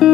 I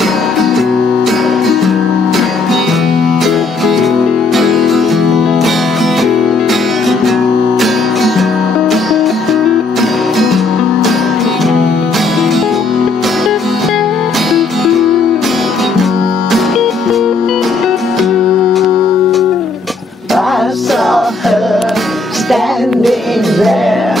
saw her standing there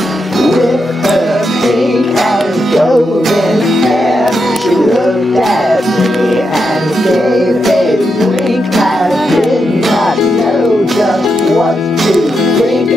and golden hair. She looked at me and gave a wink. I did not know just what to think.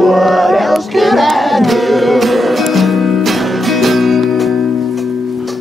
What else could I do?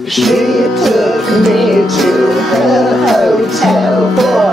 She took me to her hotel, forgot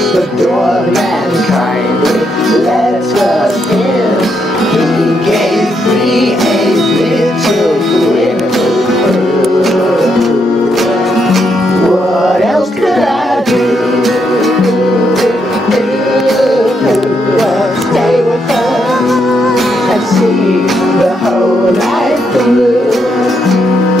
see the whole night through.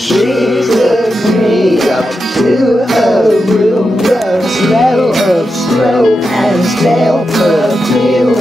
She took me up to her room. The smell of snow and stale perfume.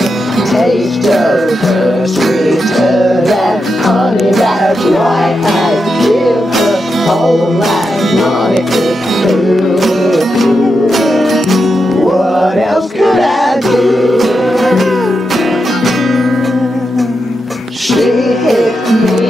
Taste of her sweet herb and honey. That's why I give her all my money. What else could I do? She hit me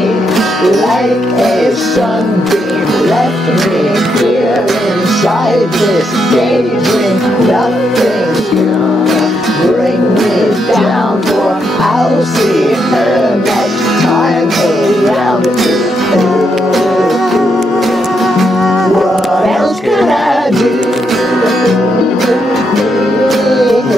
like a sunbeam, left me here inside this. Nothing